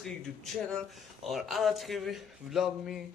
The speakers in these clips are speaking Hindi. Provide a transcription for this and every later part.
के यूट्यूब चैनल और आज के व्लॉग में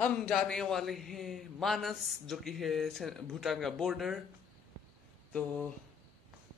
हम जाने वाले हैं मानस, जो कि है भूटान का बॉर्डर तो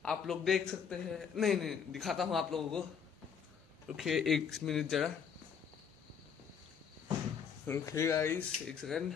आप लोग देख सकते हैं। नहीं नहीं, दिखाता हूँ आप लोगों को। रुकिए एक मिनट जरा। रुकिए गाइस एक सेकंड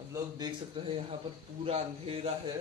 आप लोग देख सकते हैं यहाँ पर पूरा अंधेरा है।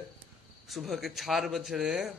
सुबह के चार बज रहे हैं।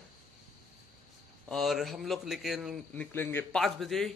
और हम लोग लेके निकलेंगे पाँच बजे।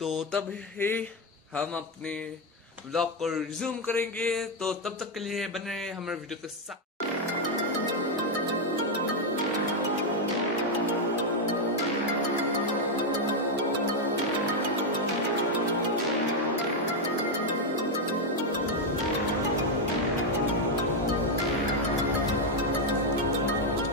तो तब ही हम अपने ब्लॉग को रिज्यूम करेंगे। तो तब तक के लिए बने हमारे वीडियो के साथ।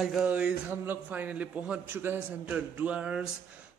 हाय गाइस हम लोग फाइनली पहुँच चुके हैं सेंटर डुअर्स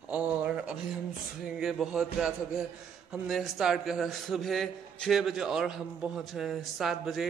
और अभी हम सोएँगे बहुत रात हो गया। हमने स्टार्ट करा सुबह छः बजे और हम पहुँचे सात बजे।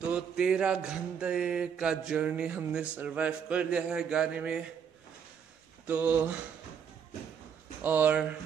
तो तेरह घंटे का जर्नी हमने सरवाइव कर लिया है गाने में। तो और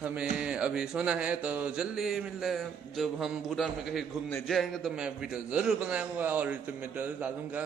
हमें अभी सोना है तो जल्दी मिल रहा है। जब हम भूटान में कहीं घूमने जाएँगे तो मैं वीडियो ज़रूर बनाऊँगा और यूट्यूब में डालूँगा।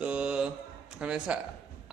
तो हमेशा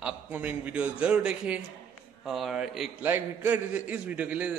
अपकमिंग वीडियो ज़रूर देखें और एक लाइक भी कर दीजिए इस वीडियो के लिए।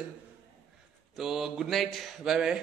तो गुड नाइट बाय बाय